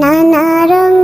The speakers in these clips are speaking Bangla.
নানা রং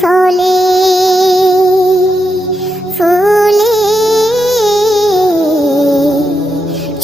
ফলে ফুলে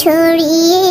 ছড়িয়ে।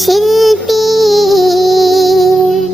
শিল্পী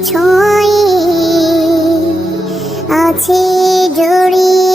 ছয়ে আছে জড়িয়ে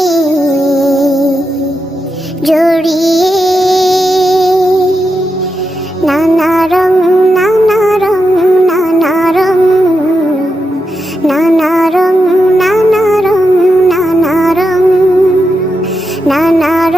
জড়িয়ে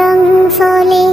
রং ফলে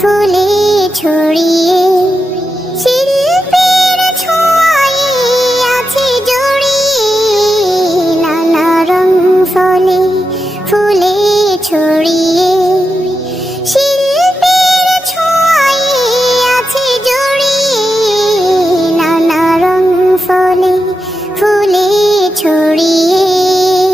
ফুলে ছড়িয়ে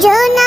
Yo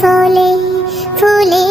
ফলে, ফুলে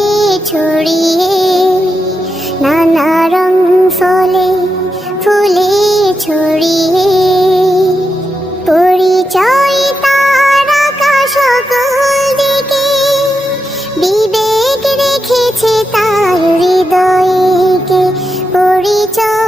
ছড়িয়ে, নানা রং ফলে, ফুলে ছড়িয়ে। পরিচয় তার আকাশ দিকে বিবেক রেখেছে তার হৃদয়কে। পরিচয়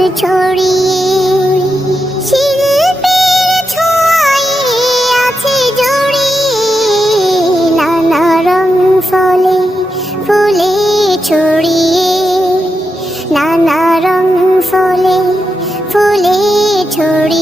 সুর ছড়িয়ে, শিল্পের ছোঁয়ায় আছে জড়িয়ে, নানা রং ফলে, ফুলে ছড়িয়ে, নানা রং ফলে, ফুলে ছড়িয়ে।